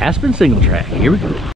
Aspen single track. Here we go.